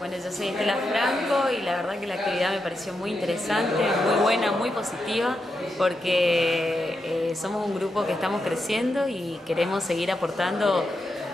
Bueno, yo soy Estela Franco y la verdad que la actividad me pareció muy interesante, muy buena, muy positiva, porque eh, somos un grupo que estamos creciendo y queremos seguir aportando,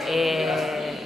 eh,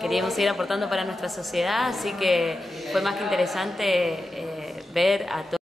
queríamos seguir aportando para nuestra sociedad, así que fue más que interesante eh, ver a todos.